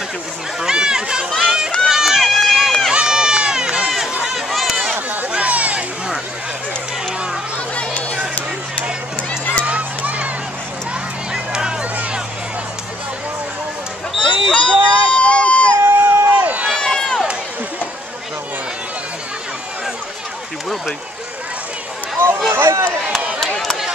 like it was in front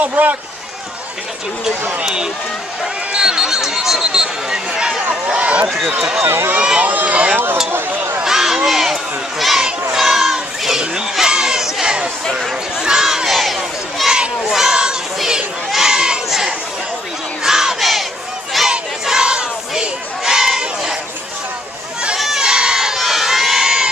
on, Brock. That's a good 15.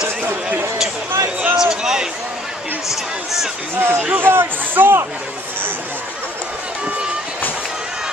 You guys suck!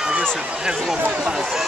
I guess it has a little more fun.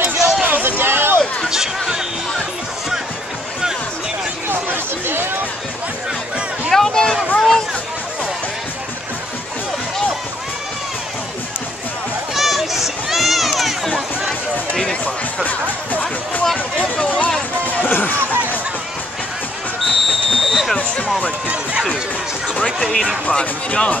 Look how small that kid is, too. It's right to 85. He's gone.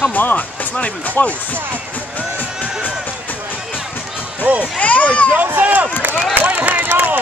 Come on. It's not even close. Oh, oh boy, Joseph! Way to hang on!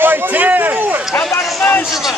Right there! How about a measurement?